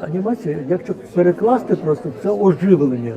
анімація, якщо перекласти просто, це оживлення,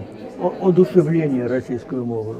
одушевлення російською мовою.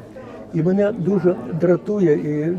І мене дуже дратує, і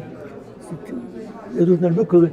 я дуже люблю, коли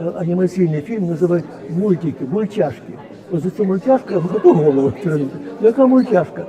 е, анімаційний фільм називають мультики, мультяшки. Ось цю мультяшку я готов голову тягнути. Яка мультяшка?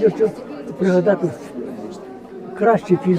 Якщо пригадати кращий фільм,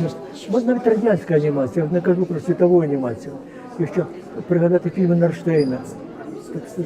навіть радянська анімація, я не кажу про світову анімацію. Якщо пригадати фільми Нарштейна, так це,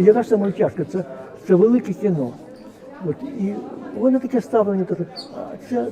яка ж це мультяшка? Це, це велике кіно. От, і воно таке ставлення, таке, це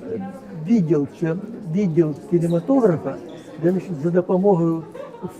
відділ, це відділ кінематографа, де значить, за допомогою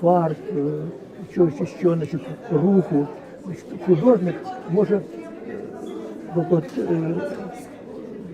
фарб, е, чогось що, значить, руху, художник може е, е,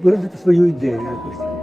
виразити свою ідею якусь.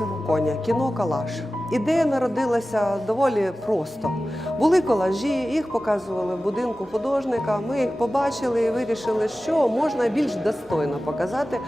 Євгена коня, кіно Калаш. Ідея народилася доволі просто. Були колажі, їх показували в будинку художника. Ми їх побачили і вирішили, що можна більш достойно показати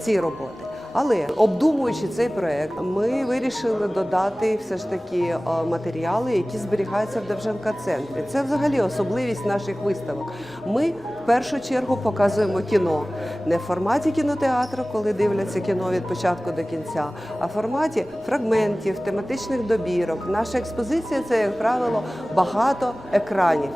ці роботи. Але обдумуючи цей проект, ми вирішили додати все ж таки е, матеріали, які зберігаються в Довженка центрі. Це взагалі особливість наших виставок. Ми в першу чергу показуємо кіно не в форматі кінотеатру, коли дивляться кіно від початку до кінця, а в форматі фрагментів, тематичних добірок. Наша експозиція це, як правило, багато екранів,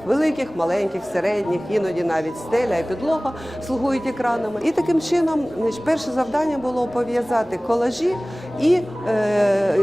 великих, маленьких, середніх, іноді навіть стеля і підлога слугують екранами. І таким чином, перше завдання було пов'язати колажі і е,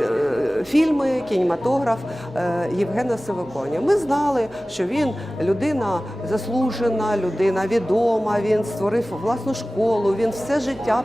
фільми, кінематограф е, Євгена Сивоконя. Ми знали, що він людина заслужена, людина відома. Він створив власну школу. Він все життя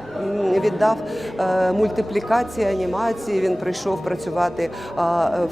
віддав е, мультиплікації, анімації. Він прийшов працювати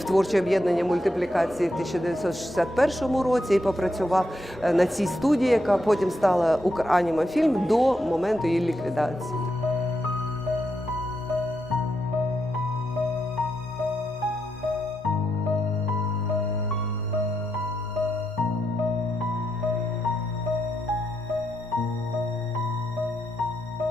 в творче об'єднання мультиплікації в 1961 році і попрацював на цій студії, яка потім стала Укранімафільм до моменту її ліквідації.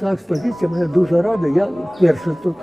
Ця експозиція мене дуже рада. Я вперше тут.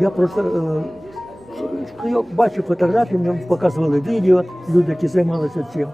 Я просто е, я бачу фотографії, мені показували відео, люди, які займалися цим.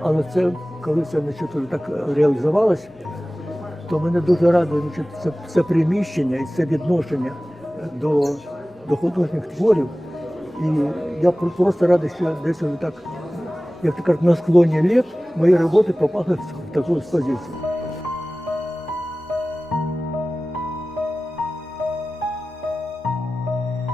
Але це, коли це значить, так реалізувалося, то мене дуже радує значить, це, це приміщення і це відношення до, до художніх творів. І я просто радий, що десь так, як то кажуть, на склоні літ мої роботи попали в таку експозицію.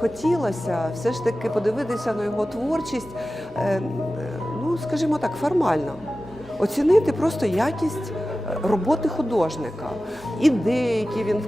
Хотілося все ж таки подивитися на його творчість, е, е, ну скажімо так, формально. Оцінити просто якість е, роботи художника, ідеї, які він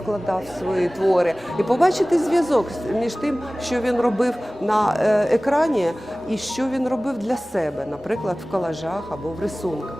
вкладав в свої твори, і побачити зв'язок між тим, що він робив на екрані, і що він робив для себе, наприклад, в колажах або в рисунках.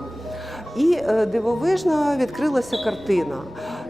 І дивовижно відкрилася картина.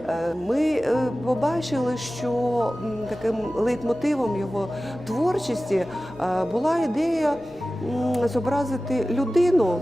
Е, Ми е, побачили, що таким лейтмотивом його творчості е, була ідея зобразити людину.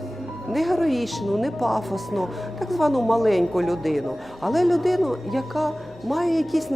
Не героїчну, не пафосну, так звану маленьку людину, але людину, яка має якісь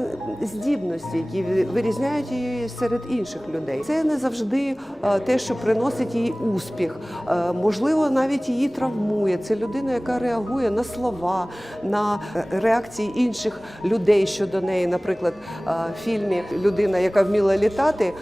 здібності, які вирізняють її серед інших людей. Це не завжди е, те, що приносить їй успіх. Е, Можливо, навіть її травмує. Це людина, яка реагує на слова, на е, реакції інших людей щодо неї. Наприклад, в фільмі людина, яка вміла літати,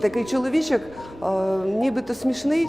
такий чоловічок, нібито смішний,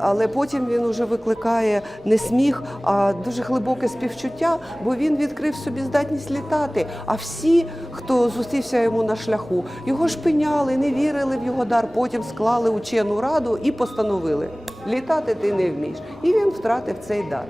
але потім він уже викликає не сміх, а дуже глибоке співчуття, бо він відкрив собі здатність літати. А всі, хто зустрівся йому на шляху, його шпиняли, не вірили в його дар. Потім склали учену раду і постановили: літати ти не вмієш. І він втратив цей дар.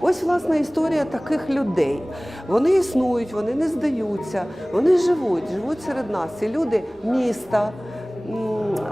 Ось власне історія таких людей. Вони існують, вони не здаються, вони живуть, живуть серед нас. Ці люди міста.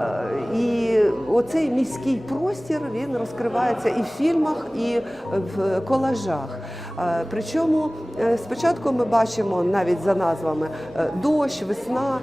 Е, І оцей міський простір він розкривається і в фільмах, і в колажах. Е, Причому е, спочатку ми бачимо навіть за назвами дощ, весна,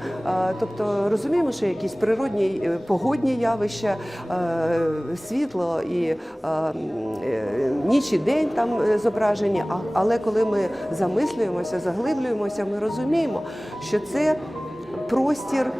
тобто розуміємо, що якісь природні погодні явища, світло і ніч і день там зображені. Але коли ми замислюємося, заглиблюємося, ми розуміємо, що це простір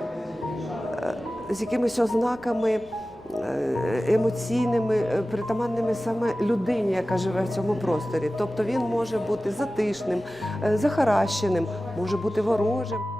з якимись ознаками е, емоційними, е, притаманними саме людині, яка живе в цьому просторі. Тобто він може бути затишним, е, захаращеним, може бути ворожим.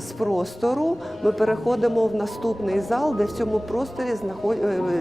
З простору ми переходимо в наступний зал, де в цьому просторі е,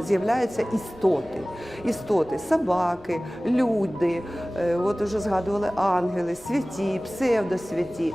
з'являються істоти. Істоти, собаки, люди, е, от вже згадували ангели, святі, псевдосвяті.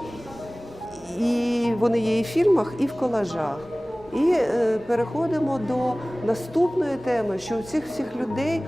І вони є і в фільмах, і в колажах. І е, переходимо до наступної теми, що у цих всіх людей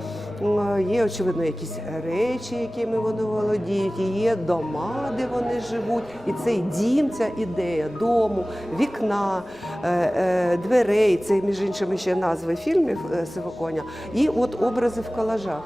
є, очевидно, якісь речі, якими вони володіють, і є дома, де вони живуть. І цей дім, ця ідея дому, вікна, е, е, дверей, це між іншими ще назви фільмів Сивоконя, і от образи в колажах.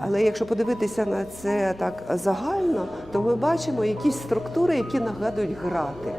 Але якщо подивитися на це так загально, то ми бачимо якісь структури, які нагадують грати.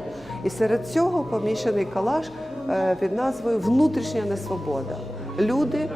І серед цього поміщений калаш під назвою Внутрішня несвобода. Люди,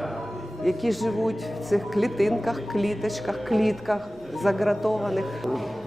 які живуть в цих клітинках, кліточках, клітках, загратованих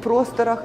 просторах.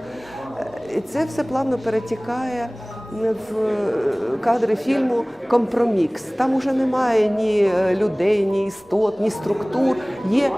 Е, І це все плавно перетікає в е, кадри фільму Компромікс. Там уже немає ні е, людей, ні істот, ні структур. Є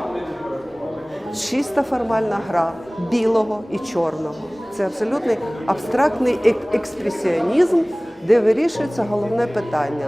чиста формальна гра білого і чорного. Це абсолютний абстрактний ек- експресіонізм, де вирішується головне питання.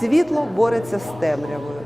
Світло бореться з темрявою.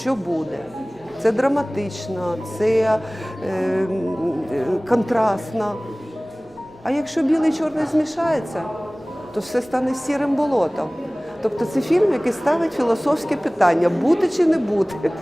Що буде? Це драматично, це е, контрастно. А якщо білий і чорний змішається, то все стане сірим болотом. Тобто це фільм, який ставить філософське питання бути чи не бути.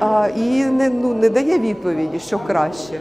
А, і не, ну, не дає відповіді, що краще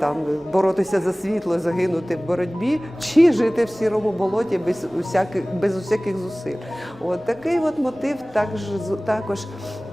там, боротися за світло, загинути в боротьбі, чи жити в сірому болоті без усяких, без усяких зусиль. От такий от мотив також, також Е,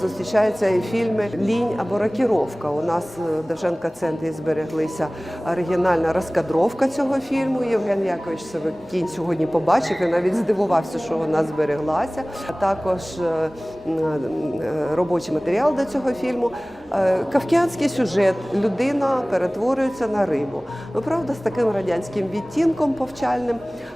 зустрічаються і фільми Лінь або рокіровка. У нас е, Довженка центрі збереглися оригінальна розкадровка цього фільму. Євген Якович Савикінь сьогодні побачив і навіть здивувався, що вона збереглася. А також е, е, робочий матеріал до цього фільму. Е, Кавказький сюжет людина перетворюється на рибу. Ну правда, з таким радянським відтінком повчальним,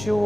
що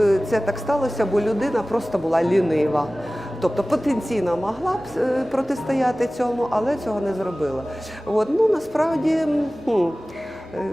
е, це так сталося, бо людина просто була лінива. Тобто потенційно могла б е, протистояти цьому, але цього не зробила. От, ну насправді хм, е,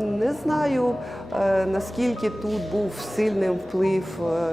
не знаю е, наскільки тут був сильним вплив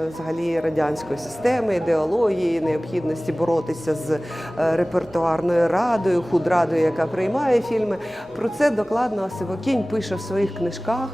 взагалі радянської системи, ідеології, необхідності боротися з репертуарною радою, худрадою, яка приймає фільми. Про це докладно Сивокінь пише в своїх книжках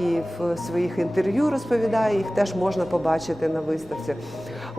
і в своїх інтерв'ю розповідає. Їх теж можна побачити на виставці.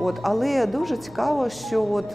От, але дуже цікаво, що от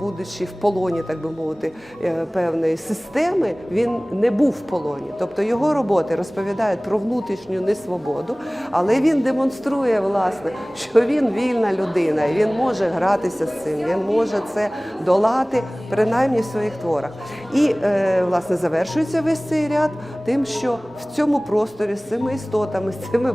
будучи в полоні, так би мовити, е, певної системи, він не був в полоні. Тобто його роботи розповідають про внутрішню несвободу, але він демонструє власне, що він вільна людина, і він може гратися з цим, він може це долати принаймні в своїх творах. І е, власне завершується весь цей ряд тим, що в цьому просторі з цими істотами, з цими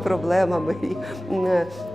проблемами і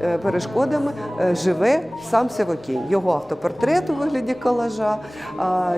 е, перешкодами е, живе сам Севокінь. Його автопортрет у вигляді колажа,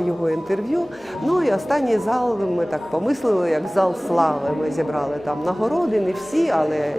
його інтерв'ю. Ну і останній зал ми так помислили, як зал слави. Ми зібрали там нагороди, не всі, але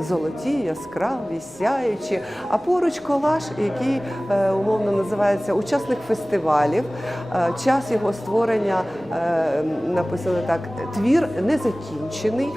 золоті, яскраві, сяючі. А поруч колаж, який е, умовно називається учасник фестивалів. Е, Час його створення е, написано так: твір не закінчений,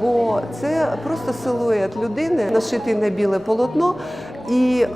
бо це просто силует людини, нашитий на біле полотно. І е,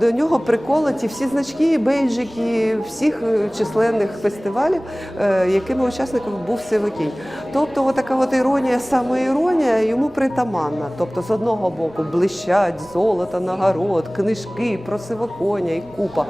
до нього приколоті всі значки, бейджики всіх е, численних фестивалів, е, якими учасником був Сивокінь. Тобто, отака от іронія, самоіронія йому притаманна. Тобто, з одного боку блищать золото, нагород, книжки про Сивоконя і купа.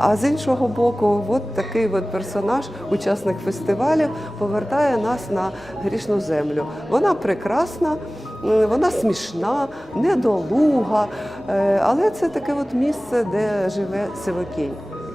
А з іншого боку, от такий от персонаж, учасник фестивалю, повертає нас на грішну землю. Вона прекрасна, вона смішна, недолуга, е, але це таке от місце, де живе Сивокінь.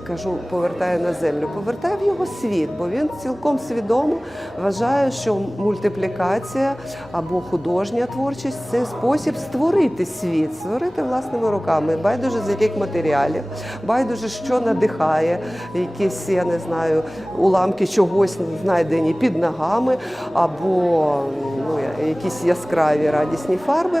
Кажу, повертає на землю, повертає в його світ, бо він цілком свідомо вважає, що мультиплікація або художня творчість це спосіб створити світ, створити власними руками, байдуже з яких матеріалів, байдуже, що надихає, якісь, я не знаю, уламки чогось знайдені під ногами, або ну, якісь яскраві радісні фарби.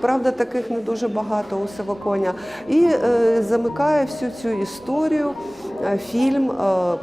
Правда, таких не дуже багато у Сивоконя. І е, замикає всю цю історію. е, Фільм е,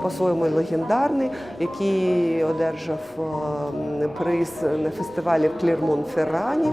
по-своєму легендарний, який одержав е, приз на фестивалі в Клірмон-Феррані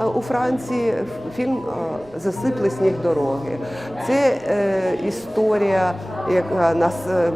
е, у Франції. Фільм е, Засипли сніг дороги. Це е, історія, яка нас. е,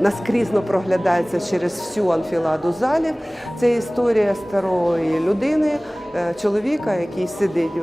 наскрізно проглядається через всю анфіладу залів. Це історія старої людини, е, чоловіка, який сидить е,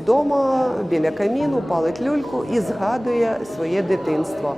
вдома біля каміну, палить люльку і згадує своє дитинство.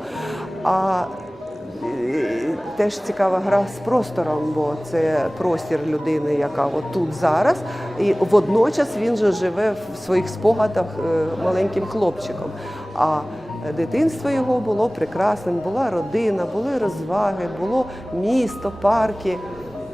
А е, Теж цікава гра з простором, бо це простір людини, яка от тут зараз, і водночас він же живе в своїх спогадах маленьким хлопчиком. А дитинство його було прекрасним, була родина, були розваги, було місто, парки,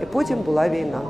і потім була війна.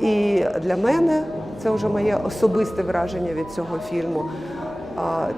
І для мене це вже моє особисте враження від цього фільму.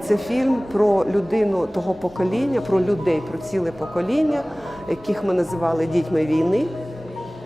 Це фільм про людину того покоління, про людей, про ціле покоління, яких ми називали дітьми війни.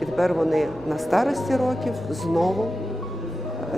І тепер вони на старості років знову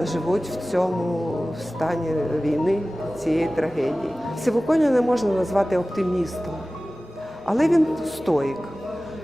живуть в цьому стані війни, цієї трагедії. Сивоконя не можна назвати оптимістом, але він стоїк.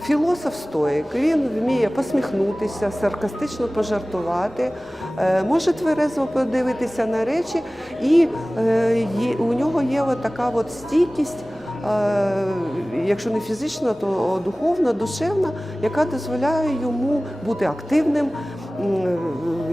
Філософ стоїк, він вміє посміхнутися, саркастично пожартувати, е, може тверезо подивитися на речі, і е, у нього є така от стійкість, якщо не фізична, то духовна, душевна, яка дозволяє йому бути активним,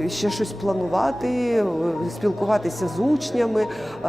ще щось планувати, е, спілкуватися з учнями. е,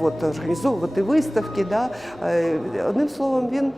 от, організовувати виставки. Да. Е, Одним словом, він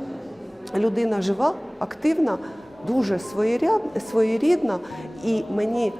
людина жива, активна, дуже своєрідна, і мені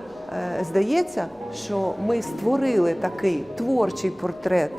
е, здається, що ми створили такий творчий портрет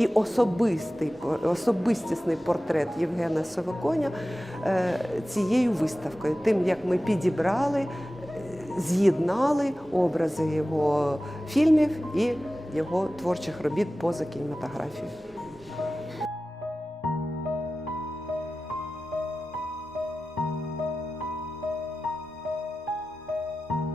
і особистий, особистісний портрет Євгена Совоконя е, цією виставкою, тим, як ми підібрали, з'єднали образи його фільмів і його творчих робіт поза кінематографією.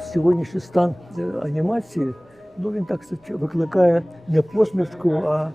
Сьогоднішній стан е, анімації, ну він так викликає не посмішку, а,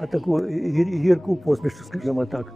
а таку гірку посмішку, скажімо так.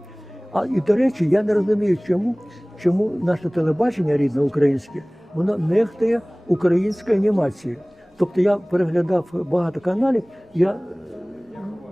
А і до речі, я не розумію, чому, чому наше телебачення рідне українське, воно нехтує українською анімацією. Тобто я переглядав багато каналів, я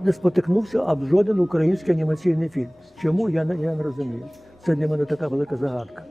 не спотикнувся об жоден український анімаційний фільм. Чому я не, я не розумію. Це для мене така велика загадка.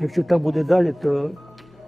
Якщо там буде далі, то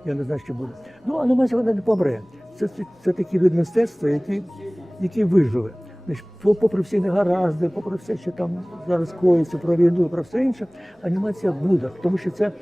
я не знаю, що буде. Ну, анімація вона не помре. Це, це, це такий вид мистецтва, який, який виживе. Значить, попри всі негаразди, попри все, що там зараз коїться про війну про все інше, анімація буде, тому що це,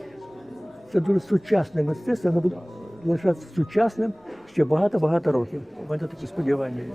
це дуже сучасне мистецтво, воно буде лишатися сучасним ще багато-багато років. У мене такі сподівання є.